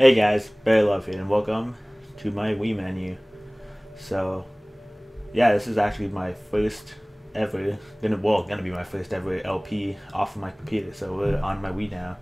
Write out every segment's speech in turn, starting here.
Hey guys, Bear of Love here, and welcome to my Wii menu. So, yeah, this is actually my first ever, gonna well, gonna be my first ever LP off of my computer. So we're on my Wii now,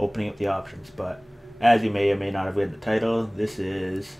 opening up the options. But as you may or may not have read the title, this is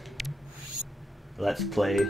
Let's Play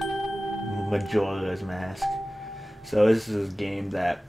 Majora's Mask. So this is a game that,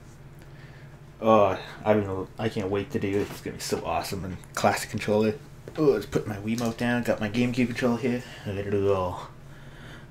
oh, I don't know, I can't wait to do. It's gonna be so awesome and classic controller. Oh, let's put my Wiimote down. Got my GameCube controller here. Ready to roll.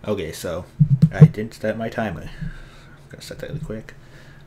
Okay, so I didn't start my timer. I'm gonna set that really quick.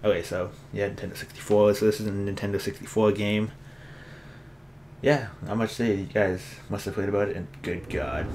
Okay, so yeah, Nintendo 64. So this is a Nintendo 64 game. Yeah, not much say. You guys must have played about it, and good God,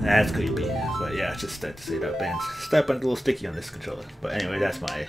that's creepy. But yeah, just start to say that bands. Start a little sticky on this controller. But anyway, that's my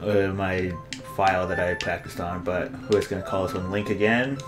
uh, my file that I practiced on. But just gonna call this one Link again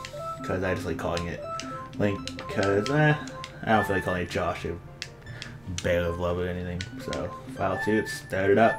because I just like calling it Link because eh, I don't feel like calling it Josh or Bear of Love or anything. So file two, it's started up.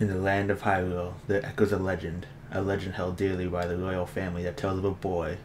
In the land of Hyrule, there echoes a legend, a legend held dearly by the royal family that tells of a boy.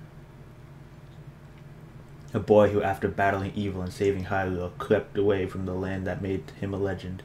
A boy who, after battling evil and saving Hyrule, crept away from the land that made him a legend.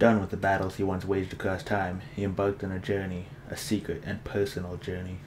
Done with the battles he once waged across time, he embarked on a journey, a secret and personal journey.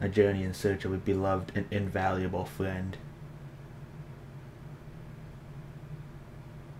A journey in search of a beloved and invaluable friend.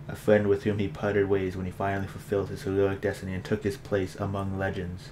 A friend with whom he parted ways when he finally fulfilled his heroic destiny and took his place among legends.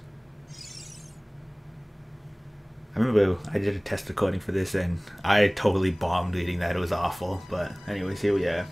I remember I did a test recording for this and I totally bombed reading that. It was awful. But anyways, here we are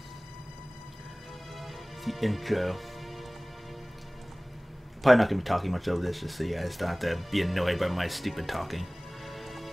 the intro. Probably not going to be talking much over this, just so you guys don't have to be annoyed by my stupid talking.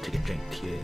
Take a drink here.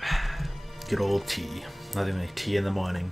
Good old tea. Nothing like tea in the morning.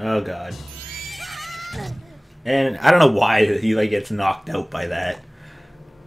Oh god. And I don't know why he like gets knocked out by that.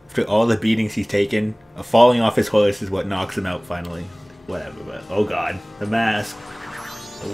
After all the beatings he's taken, a falling off his horse is what knocks him out finally. Whatever, but oh god, the mask,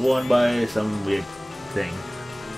worn by some weird thing.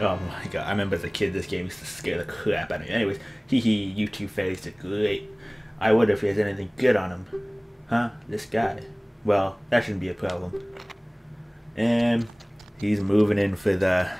oh my god, I remember as a kid this game used to scare the crap out of me. Anyways, hee hee, you two fairies did great. I wonder if he has anything good on him. Huh? This guy. Well, that shouldn't be a problem. And he's moving in for the...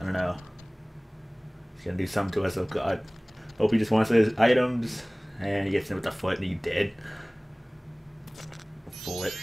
I don't know. He's gonna do something to us, oh god. Hope he just wants his items. And he gets in with the foot and he dead. Foot.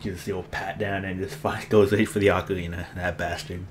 Gives the old pat down and just goes right for the ocarina. That bastard.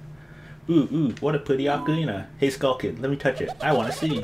Ooh, ooh, what a pretty ocarina. Hey, Skull Kid, let me touch it. I want to see.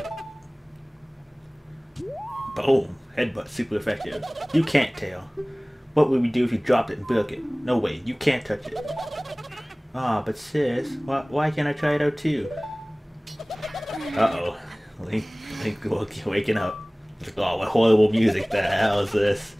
Boom. Headbutt, super effective. You can't, Tael. What would we do if you dropped it and broke it? No way, you can't touch it. Ah, oh, but sis, why, why can't I try it out too? Uh-oh. Link, Link waking up. Oh, what horrible music the hell is this?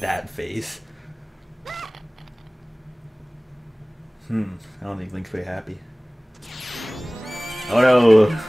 That face. Hmm, I don't think Link's very happy. Oh no!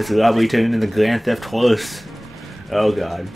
This is probably turning into Grand Theft Horse. Oh god.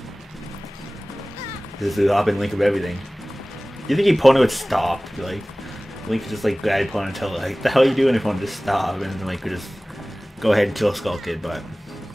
This is the Robin Link of everything. You think Epona would stop? Like, Link could just like grab Epona and tell her, like, the hell are you doing if Epona? Just stop. And then Link could just go ahead and kill Skull Kid, but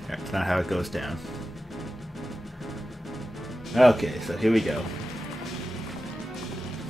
that's not how it goes down. Okay, so here we go.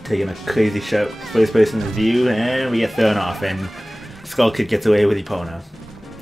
Taking a crazy shot, first person in the view, and we get thrown off, and Skull Kid gets away with Epona.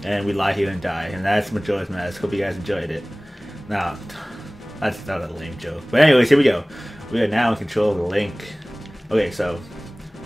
And we lie here and die, and that's Majora's Mask. Hope you guys enjoyed it. Nah, that's not a lame joke. But anyways, here we go. We are now in control of the Link. Okay, so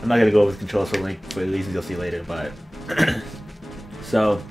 I'm not gonna go over the controls for Link for reasons you'll see later, but so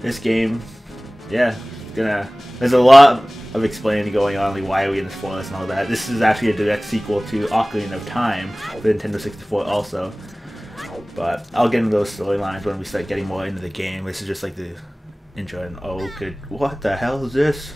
this game, yeah, gonna. There's a lot of explaining going on, like why are we in this forest and all that. This is actually a direct sequel to Ocarina of Time for Nintendo 64 also. But I'll get into those storylines when we start getting more into the game. This is just like the intro and oh good what the hell is this?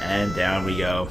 And down we go.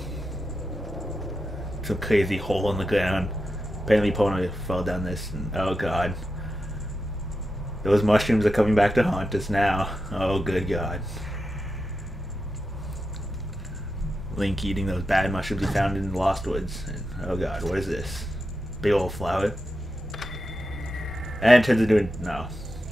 Some crazy hole in the ground. Apparently Epona fell down this and oh god. Those mushrooms are coming back to haunt us now. Oh good god. Link eating those bad mushrooms he found in the Lost Woods. And, oh god, what is this? Big old flower. And it turns into a... No.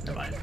Never mind.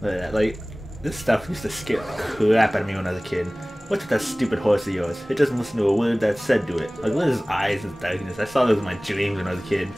Look at that. Like, this stuff used to scare the crap out of me when I was a kid. What's with that stupid horse of yours? It doesn't listen to a word that's said to it. Like, look at his eyes in darkness. I saw those in my dreams when I was a kid.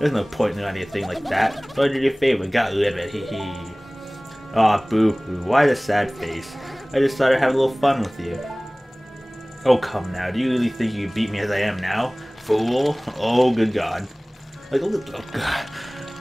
There's no point in anything like that. So I did your favor. Got rid of it. Hee hee. Aw, oh, boo hoo. Why the sad face? I just thought I'd have a little fun with you. Oh, come now. Do you really think you can beat me as I am now? Fool. Oh, good god. Like, look at... Oh, god.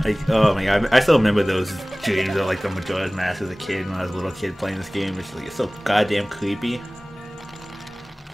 Like, oh my god, I still remember those dreams of like the Majora's Mask as a kid when I was a little kid playing this game. It's like it's so goddamn creepy.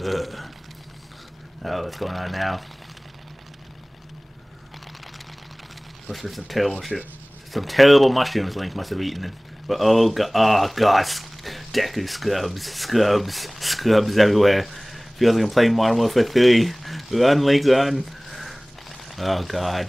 Ugh. Oh, what's going on now? Must be some terrible shit. Some terrible mushrooms Link must have eaten. But oh god, oh god, Deku scrubs, scrubs, scrubs everywhere. Feels like I'm playing Modern Warfare 3. Run, Link, run. Oh god.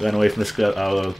Run away from the scrub. Oh,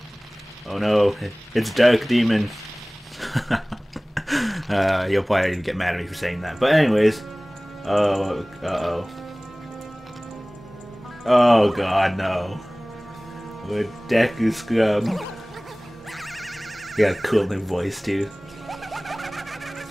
oh no, it's Dark Demon. uh, you'll probably get mad at me for saying that. But anyways, oh, uh oh. Oh god, no. With Deku Scrub. He got a cool new voice too.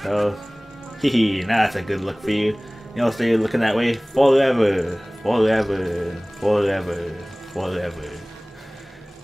So, hee now that's a good look for you. You'll stay looking that way forever, forever, forever, forever.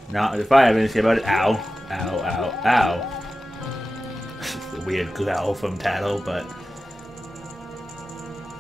Not if I have anything about it. Ow. Ow, ow, ow. the weird growl from Tatl, but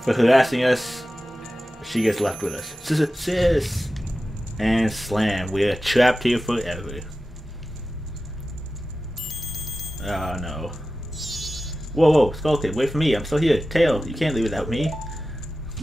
for harassing us, she gets left with us. Sis, sis! And slam. We are trapped here forever. Oh no. Whoa, whoa, Skull Kid, wait for me. I'm still here. Tael, you can't leave without me.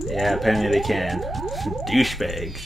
Yeah, apparently they can. Douchebags.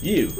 You.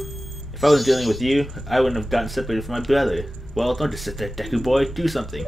If I was dealing with you, I wouldn't have gotten separated from my brother. Well, don't just sit there, Deku boy. Do something.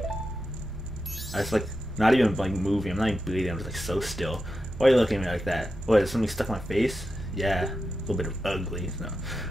I was like, not even like moving. I'm not even breathing. I'm just like so still. Why are you looking at me like that? What, is something stuck in my face? Yeah, a little bit of ugly. No.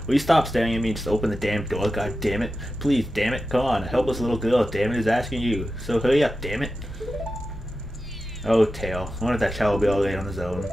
Will you stop staring at me and just open the damn door? God damn it. Please, damn it. Come on. A helpless little girl, damn it, is asking you. So hurry up, damn it. Oh, Tael. I wonder if that child will be all right on his own.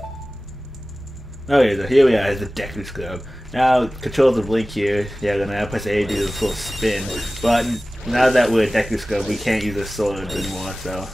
Okay, so here we are the Deku Scrub. Now, controls of Link here, yeah, gonna press A to do this little spin, but now that we're Deku Scrub, we can't use the swords anymore, so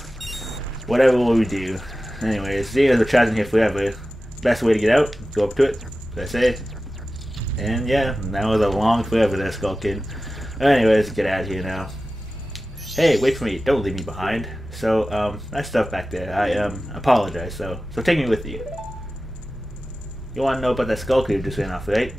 whatever will we do. Anyways, as we're trapped in here forever, best way to get out, go up to it, press A, and yeah, that was a long forever there, Skull Kid. Anyways, get out of here now. Hey, wait for me, don't leave me behind. So, um, that stuff back there, I, um, apologize, so, so take me with you. You want to know about that Skull Kid just ran off, right?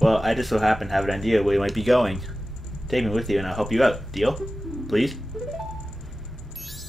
Well, I just so happen to have an idea where you might be going. Take me with you and I'll help you out. Deal? Please?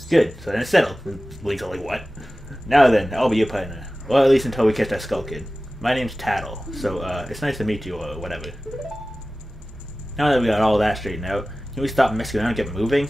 Good, so then it's settled. Link's like, what? Now then, I'll be your partner. Well, at least until we catch that skull kid. My name's Tatl, so uh, it's nice to meet you or whatever. Now that we got all that straightened out, can we stop messing around and get moving?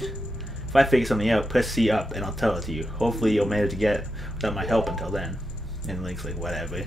If I figure something out, press C up and I'll tell it to you. Hopefully you'll manage to get without my help until then. And Link's like, whatever.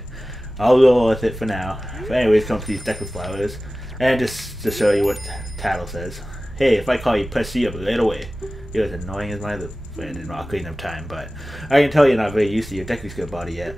I'll go with it for now. But anyways, come to these Deku flowers. And just to show you what Tatl says. Hey, if I call you, press C up right away. You're as annoying as my other friend in Ocarina of Time, but I can tell you're not very used to your Deku Scrub body yet.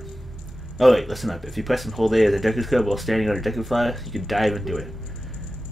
Oh wait, listen up. If you press and hold A as a Deku Scrub while standing on a Deku flower, you can dive into it.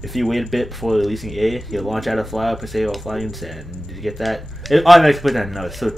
If you wait a bit before releasing A, you'll launch out a flower, press A while flying in sand. Did you get that? It automatically put that in notes, so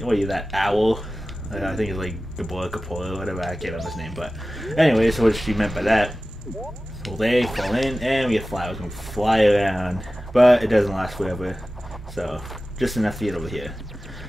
what are you, that owl? I think it's like Gabola Capola, whatever, I can't remember his name, but anyway, so what she meant by that. Well, they fall in, and we get flowers, we fly around, but it doesn't last forever, so just enough to get over here.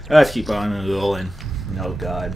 Let's keep on rolling. Oh god.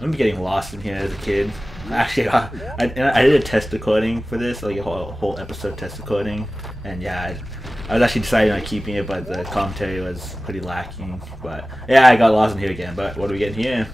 I'm getting lost in here as a kid. Actually, I, I, I did a test recording for this, like a whole, whole episode test recording, and yeah, I, I was actually deciding on keeping it, but the commentary was pretty lacking. But yeah, I got lost in here again. But what do we get in here?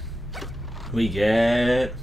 We get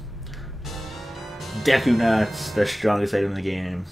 Deku Nuts, the strongest item in the game.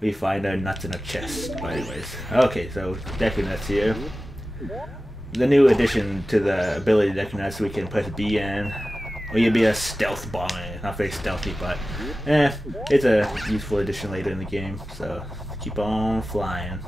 We find our nuts in a chest. But anyways, okay, so Deku Nuts here. The new addition to the ability Deku Nuts, we can press B in. Or you'll be a stealth bomber. Not very stealthy, but eh, it's a useful addition later in the game. So keep on flying.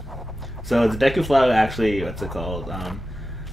So the Deku Flower actually, what's it called? Um,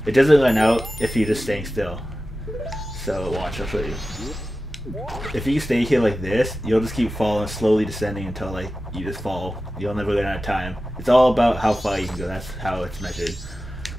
it doesn't run out if you're just staying still. So watch, I'll show you. If you stay here like this, you'll just keep falling, slowly descending until like you just fall. You'll never run out of time. It's all about how far you can go. That's how it's measured.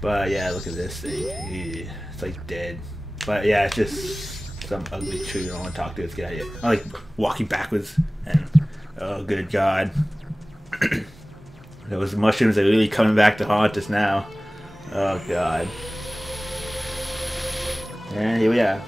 But yeah, look at this thing. It's like dead. But yeah, it's just some ugly tree you don't want to talk to. Let's get out of here. I'm like walking backwards and oh good god. Those mushrooms are really coming back to haunt us now. Oh god. And here we are.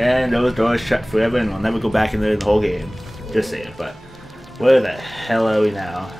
And those doors shut forever and we'll never go back in there the whole game. Just saying, but where the hell are we now?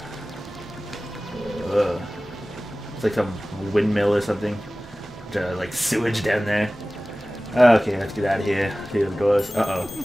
Ugh. It's like some windmill or something. Uh, like sewage down there. Okay, let's get out of here. See the doors. Uh oh.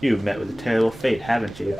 You've met with a terrible fate, haven't you?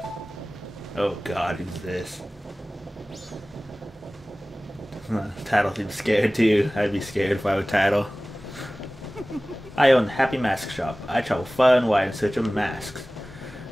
Oh god, who's this? Tatl seems scared too. I'd be scared if I were Tatl. I own the Happy Mask Shop. I travel far and wide in search of masks.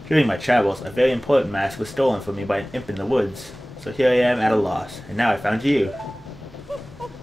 During my travels, a very important mask was stolen from me by an imp in the woods. So here I am at a loss, and now I found you.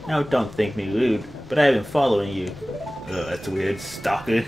Now don't think me rude, but I have been following you. Ugh, that's weird, stalker.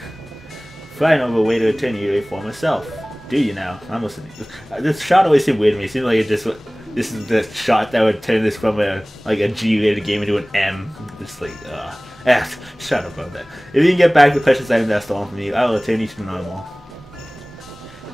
Flying over a way to return you your former self. Do you now? I'm listening. This shot always seemed weird to me. It seemed like it just this is the shot that would turn this from a like a G rated game into an M. Just like, uh, ah, shut up about that. If you can get back the precious item that's stolen from you, I will you to normal.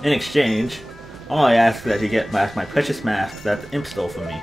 In exchange, all I ask is that you get back my precious mask that the imp stole from me.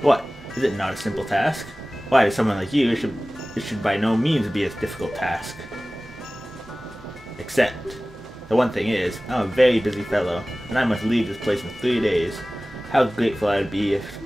What? Is it not a simple task? Why, to someone like you, it should, it should by no means be a difficult task. Except, the one thing is, I'm a very busy fellow, and I must leave this place in three days how grateful I'd be if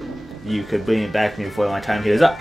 you could bring it back to me before my time here is up.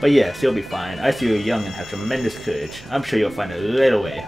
But yes, you'll be fine. I see you're young and have tremendous courage. I'm sure you'll find a little way.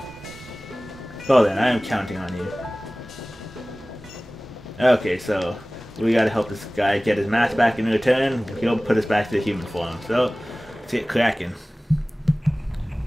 Well then, I am counting on you. Okay, so we gotta help this guy get his mask back in return. He'll put us back to the human form. So, let's get cracking.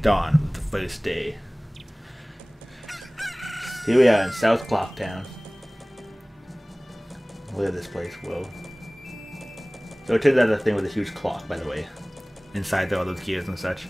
Dawn, of the first day. Here we are in South Clocktown. Look at this place, whoa. So it turns out a thing with a huge clock, by the way. Inside there, all those gears and such.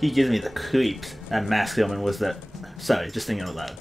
He gives me the creeps. That mask woman was the... Sorry, just thinking out loud.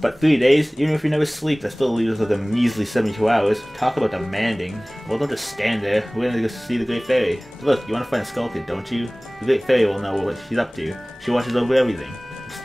But three days, even if you never sleep, that still leaves us with a measly 72 hours. Talk about demanding. Well, don't just stand there. We're gonna go see the Great Fairy. Look, you wanna find Skull Kid, don't you? The Great Fairy will know what she's up to. She watches over everything.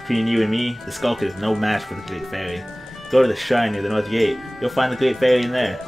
Between you and me, the Skull Kid is no match for the Great Fairy. Go to the shrine near the north gate. You'll find the Great Fairy in there.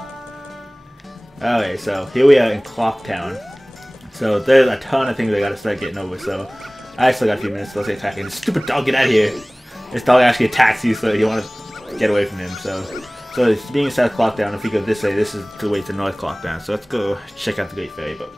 Okay, so here we are in Clock Town. So there's a ton of things I gotta start getting over, so I still got a few minutes, let's get attacking. Stupid dog, get out of here! This dog actually attacks you, so you wanna get away from him, so... So it's being South Clocktown, if we go this way, this is the way to North Clocktown. So let's go check out the Great Fairy, but...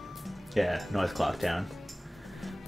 Yeah, North Clocktown.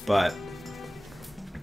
But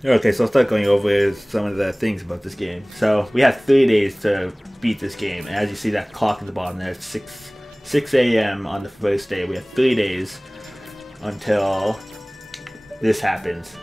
Okay, so I'll start going over some of the things about this game. So we have three days to beat this game, and as you see that clock at the bottom there, it's 6, 6 a.m. on the first day. We have three days until this happens.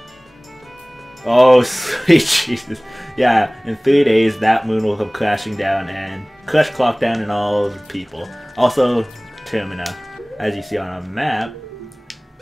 Oh, sweet Jesus. Yeah, in three days, that moon will come crashing down and crush Clocktown and all the people. Also, Termina. As you see on our map,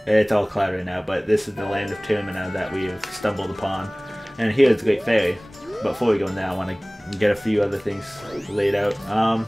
it's all cloudy now, but this is the land of Termina that we have stumbled upon. And here's the Great Fairy. Before we go now, I want to get a few other things laid out. Um,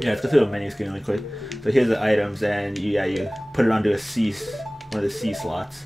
yeah, go through the menu screen really quick. So here's the items, and you, yeah, you put it onto a C, one of the C slots.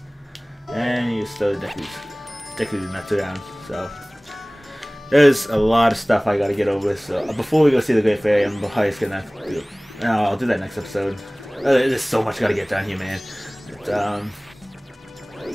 And you the Deku's, Deku's nuts around. So there's a lot of stuff I gotta get over. So uh, before we go see the Great Fairy, I'm probably just gonna. No, I'll do that next episode. Uh, there's so much gotta get done here, man. Um,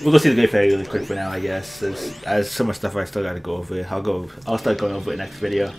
we'll go see the Great Fairy really quick for now, I guess. There's, there's so much stuff I still gotta go over. I'll go. I'll start going over it next video.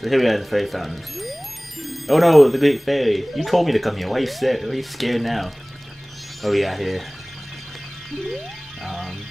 So here we are, in the Fairy Fountain. Oh no, the Great Fairy! You told me to come here. Why are you scared? Why are you scared now? Oh yeah, here. Um,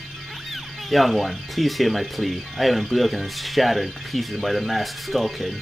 Young one, please hear my plea. I have been broken and shattered pieces by the masked Skull Kid.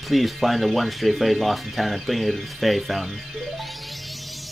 Please find the one stray fairy lost in town and bring it to the fairy fountain.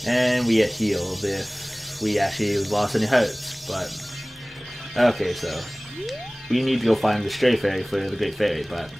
And we get healed if we actually lost any hurts, but... Okay, so... We need to go find the stray fairy for the great fairy, but...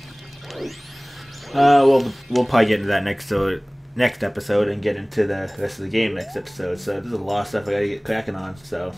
Uh, we'll, we'll probably get into that next, so, next episode and get into the rest of the game next episode, so there's a lot of stuff I gotta get cracking on, so...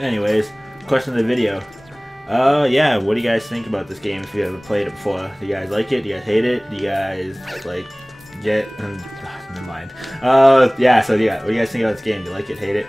Anyways, question of the video. Uh, yeah, what do you guys think about this game if you ever played it before? Do you guys like it? Do you guys hate it? Do you guys, like, get... Um, never mind. Uh, yeah, so yeah, what do you guys think about this game? Do you like it, hate it?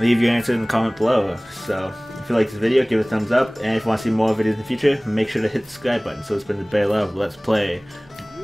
Leave your answer in the comment below. So, you like this video, give it a thumbs up, and if you want to see more videos in the future, make sure to hit the subscribe button. So it's been the Bear Love Let's Play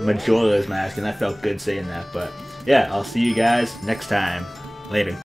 Majora's Mask, and that felt good saying that, but yeah, I'll see you guys next time. Later.